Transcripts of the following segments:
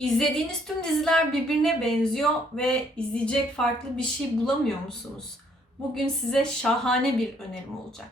İzlediğiniz tüm diziler birbirine benziyor ve izleyecek farklı bir şey bulamıyor musunuz? Bugün size şahane bir önerim olacak.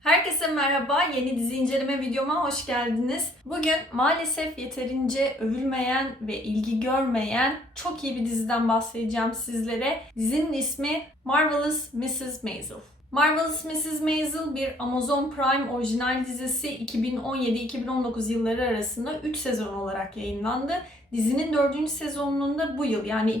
Herkese merhaba. Yeni dizi inceleme videoma hoş geldiniz. Bugün maalesef yeterince övülmeyen ve ilgi görmeyen çok iyi bir diziden bahsedeceğim sizlere. Dizinin ismi Marvelous Mrs. Maisel. Marvelous Mrs. Maisel bir Amazon Prime orijinal dizisi 2017-2019 yılları arasında 3 sezon olarak yayınlandı. Dizinin 4. sezonunun da bu yıl yani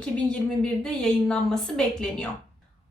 2021'de yayınlanması bekleniyor.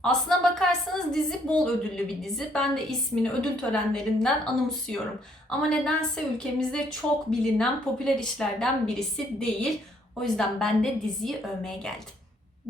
Aslına bakarsanız dizi bol ödüllü bir dizi. Ben de ismini ödül törenlerinden anımsıyorum. Ama nedense ülkemizde çok bilinen popüler işlerden birisi değil. O yüzden ben de diziyi övmeye geldim.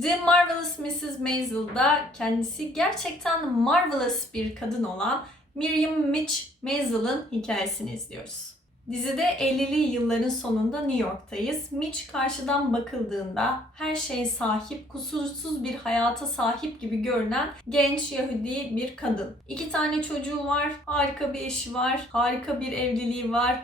The Marvelous Mrs. Maisel'da kendisi gerçekten marvelous bir kadın olan Miriam Mitch Maisel'ın hikayesini izliyoruz. Dizide 50'li yılların sonunda New York'tayız. Mitch karşıdan bakıldığında her şeye sahip, kusursuz bir hayata sahip gibi görünen genç Yahudi bir kadın. İki tane çocuğu var, harika bir eşi var, harika bir evliliği var,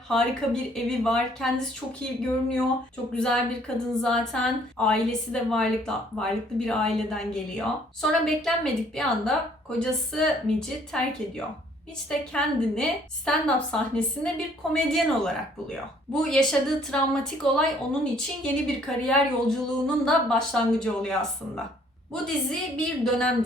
harika bir evi var. Kendisi çok iyi görünüyor. Çok güzel bir kadın zaten. Ailesi de varlıklı, varlıklı bir aileden geliyor. Sonra beklenmedik bir anda kocası Mitch'i terk ediyor. Mitch de kendini stand-up sahnesinde bir komedyen olarak buluyor. Bu yaşadığı travmatik olay onun için yeni bir kariyer yolculuğunun da başlangıcı oluyor aslında. Bu dizi bir dönem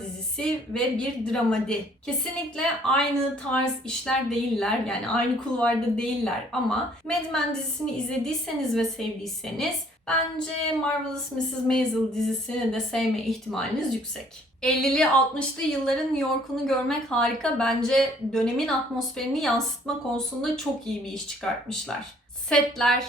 dizisi ve bir dramadi. Kesinlikle aynı tarz işler değiller. Yani aynı kulvarda değiller ama Mad Men dizisini izlediyseniz ve sevdiyseniz bence Marvelous Mrs. Maisel dizisini de sevme ihtimaliniz yüksek. 50'li 60'lı yılların New York'unu görmek harika. Bence dönemin atmosferini yansıtma konusunda çok iyi bir iş çıkartmışlar. Setler,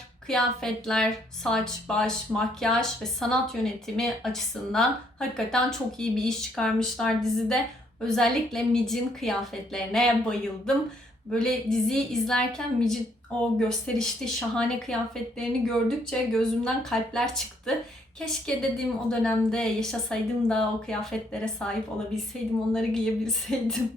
kıyafetler, saç, baş, makyaj ve sanat yönetimi açısından hakikaten çok iyi bir iş çıkarmışlar dizide. Özellikle Midge'in kıyafetlerine bayıldım. Böyle diziyi izlerken Midge'in o gösterişli şahane kıyafetlerini gördükçe gözümden kalpler çıktı. Keşke dediğim o dönemde yaşasaydım da o kıyafetlere sahip olabilseydim, onları giyebilseydim.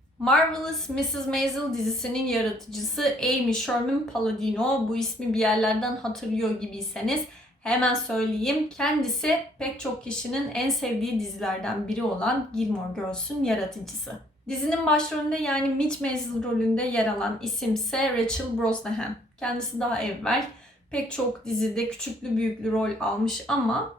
Marvelous Mrs. Maisel dizisinin yaratıcısı Amy Sherman Palladino. Bu ismi bir yerlerden hatırlıyor gibiyseniz hemen söyleyeyim. Kendisi pek çok kişinin en sevdiği dizilerden biri olan Gilmore Girls'ün yaratıcısı. Dizinin başrolünde yani Mitch Maisel rolünde yer alan isimse Rachel Brosnahan. Kendisi daha evvel pek çok dizide küçüklü büyüklü rol almış ama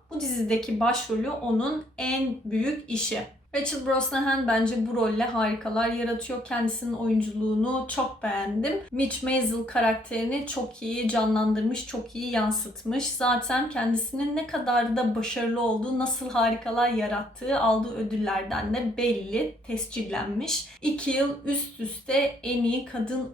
bu dizideki başrolü onun en büyük işi. Rachel Brosnahan bence bu rolle harikalar yaratıyor. Kendisinin oyunculuğunu çok beğendim. Mitch Maisel karakterini çok iyi canlandırmış, çok iyi yansıtmış. Zaten kendisinin ne kadar da başarılı olduğu, nasıl harikalar yarattığı aldığı ödüllerden de belli, tescillenmiş. İki yıl üst üste en iyi kadın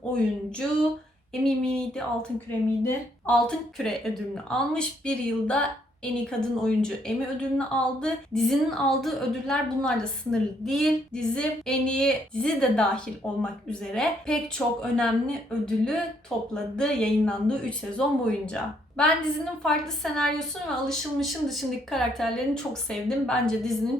oyuncu Emmy miydi, Altın Küre miydi? Altın Küre ödülünü almış. Bir yılda en iyi kadın oyuncu Emmy ödülünü aldı. Dizinin aldığı ödüller bunlar da sınırlı değil. Dizi en iyi dizi de dahil olmak üzere pek çok önemli ödülü topladı yayınlandığı 3 sezon boyunca. Ben dizinin farklı senaryosunu ve alışılmışın dışındaki karakterlerini çok sevdim. Bence dizinin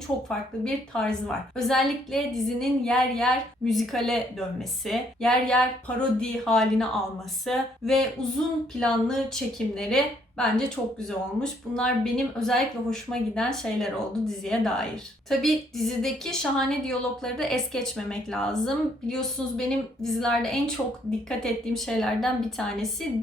çok farklı bir tarzı var. Özellikle dizinin yer yer müzikale dönmesi, yer yer parodi haline alması ve uzun planlı çekimleri bence çok güzel olmuş. Bunlar benim özellikle hoşuma giden şeyler oldu diziye dair. Tabi dizideki şahane diyalogları da es geçmemek lazım. Biliyorsunuz benim dizilerde en çok dikkat ettiğim şeylerden bir tanesi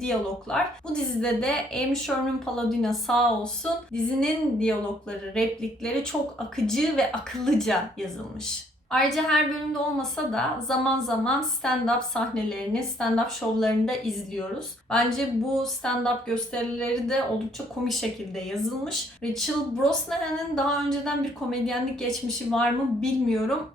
diyaloglar. Bu dizide de Amy Sherman Palladino sağ olsun dizinin diyalogları, replikleri çok akıcı ve akıllıca yazılmış. Ayrıca her bölümde olmasa da zaman zaman stand-up sahnelerini, stand-up şovlarını da izliyoruz. Bence bu stand-up gösterileri de oldukça komik şekilde yazılmış. Rachel Brosnahan'ın daha önceden bir komedyenlik geçmişi var mı bilmiyorum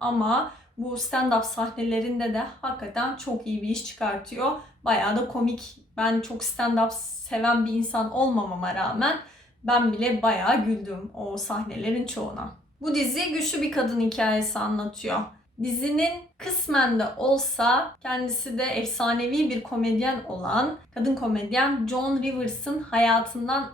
ama bu stand-up sahnelerinde de hakikaten çok iyi bir iş çıkartıyor. Bayağı da komik. Ben çok stand-up seven bir insan olmamama rağmen ben bile bayağı güldüm o sahnelerin çoğuna. Bu dizi güçlü bir kadın hikayesi anlatıyor. Dizinin kısmen de olsa kendisi de efsanevi bir komedyen olan kadın komedyen John Rivers'ın hayatından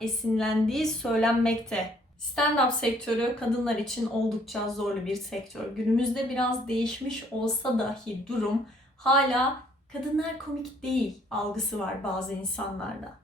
esinlendiği söylenmekte. Stand-up sektörü kadınlar için oldukça zorlu bir sektör. Günümüzde biraz değişmiş olsa dahi durum hala kadınlar komik değil algısı var bazı insanlarda.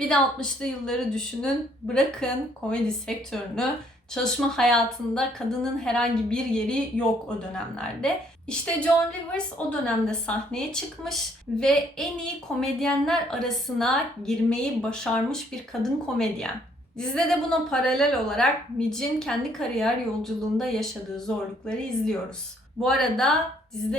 Bir de 60'lı yılları düşünün. Bırakın komedi sektörünü. Çalışma hayatında kadının herhangi bir yeri yok o dönemlerde. İşte John Rivers o dönemde sahneye çıkmış ve en iyi komedyenler arasına girmeyi başarmış bir kadın komedyen. Dizide de buna paralel olarak Midge'in kendi kariyer yolculuğunda yaşadığı zorlukları izliyoruz. Bu arada dizide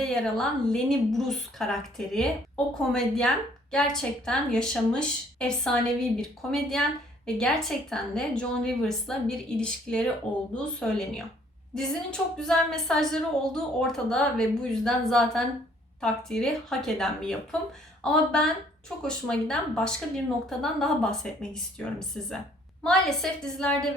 yer alan Lenny Bruce karakteri o komedyen gerçekten yaşamış efsanevi bir komedyen ve gerçekten de John Rivers'la bir ilişkileri olduğu söyleniyor. Dizinin çok güzel mesajları olduğu ortada ve bu yüzden zaten takdiri hak eden bir yapım. Ama ben çok hoşuma giden başka bir noktadan daha bahsetmek istiyorum size. Maalesef dizilerde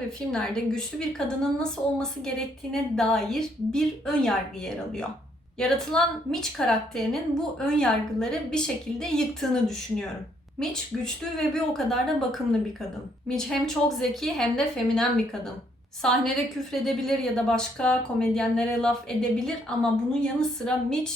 ve filmlerde güçlü bir kadının nasıl olması gerektiğine dair bir ön yargı yer alıyor. Yaratılan Mitch karakterinin bu ön yargıları bir şekilde yıktığını düşünüyorum. Mitch güçlü ve bir o kadar da bakımlı bir kadın. Mitch hem çok zeki hem de feminen bir kadın. Sahnede küfredebilir ya da başka komedyenlere laf edebilir ama bunun yanı sıra Mitch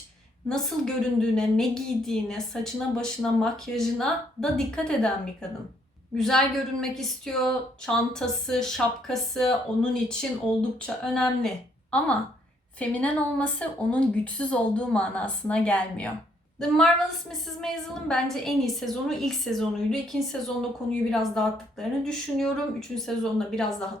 nasıl göründüğüne, ne giydiğine, saçına, başına, makyajına da dikkat eden bir kadın. Güzel görünmek istiyor, çantası, şapkası onun için oldukça önemli. Ama feminen olması onun güçsüz olduğu manasına gelmiyor. The Marvelous Mrs. Maisel'ın bence en iyi sezonu ilk sezonuydu. İkinci sezonda konuyu biraz dağıttıklarını düşünüyorum. Üçüncü sezonda biraz daha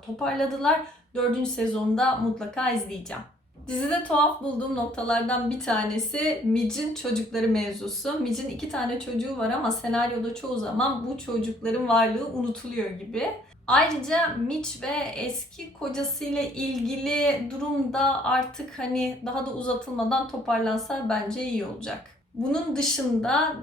toparladılar. Dördüncü sezonda mutlaka izleyeceğim. Dizide tuhaf bulduğum noktalardan bir tanesi Midge'in çocukları mevzusu. Midge'in iki tane çocuğu var ama senaryoda çoğu zaman bu çocukların varlığı unutuluyor gibi. Ayrıca Mitch ve eski kocasıyla ilgili durumda artık hani daha da uzatılmadan toparlansa bence iyi olacak. Bunun dışında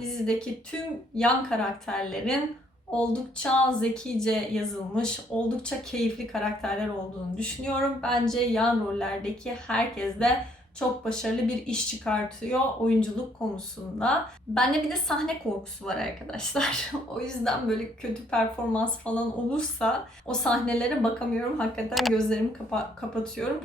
dizideki tüm yan karakterlerin oldukça zekice yazılmış, oldukça keyifli karakterler olduğunu düşünüyorum. Bence yan rollerdeki herkes de çok başarılı bir iş çıkartıyor oyunculuk konusunda. Bende bir de sahne korkusu var arkadaşlar. o yüzden böyle kötü performans falan olursa o sahnelere bakamıyorum. Hakikaten gözlerimi kapa- kapatıyorum.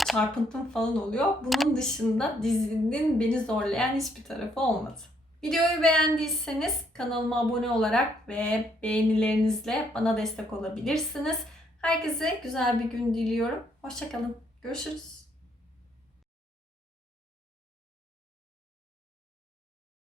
Çarpıntım falan oluyor. Bunun dışında dizinin beni zorlayan hiçbir tarafı olmadı. Videoyu beğendiyseniz kanalıma abone olarak ve beğenilerinizle bana destek olabilirsiniz. Herkese güzel bir gün diliyorum. Hoşçakalın. Görüşürüz.